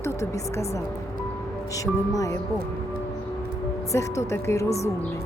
хто тобі сказав, що немає Бога? Це хто такий розумний?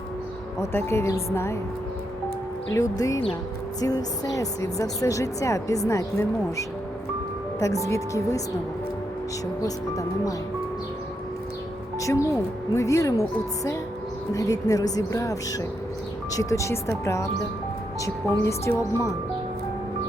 Отаке він знає. Людина цілий всесвіт за все життя пізнать не може. Так звідки висновок, що Господа немає? Чому ми віримо у це, навіть не розібравши, чи то чиста правда, чи повністю обман?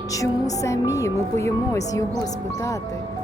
Чому самі ми боїмось його спитати?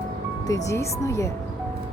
Ти дійсно є?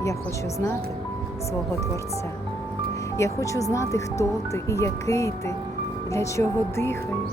Я хочу знати свого Творця. Я хочу знати, хто ти і який ти, для чого дихаю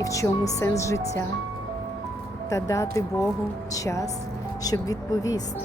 і в чому сенс життя, та дати Богу час, щоб відповісти,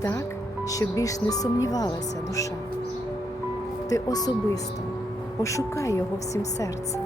так, щоб більш не сумнівалася душа. Ти особисто пошукай його всім серцем,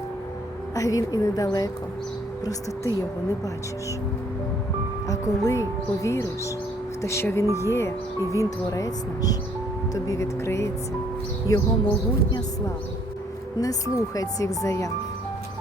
а він і недалеко, просто ти його не бачиш. А коли повіриш те, що він є, і він творець наш, тобі відкриється його могутня слава. Не слухай цих заяв,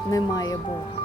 немає Бога.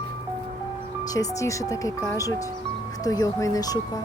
Частіше таки кажуть, хто його й не шукав,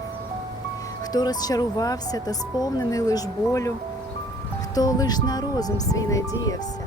хто розчарувався та сповнений лиш болю, хто лиш на розум свій надіявся,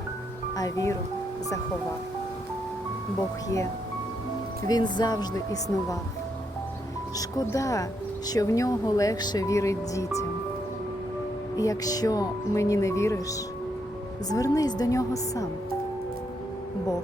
а віру заховав. Бог є, він завжди існував. Шкода, що в нього легше вірить дітям. І якщо мені не віриш, звернись до нього сам. Бог,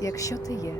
якщо ти є,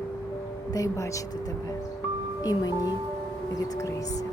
дай бачити тебе, і мені відкрийся.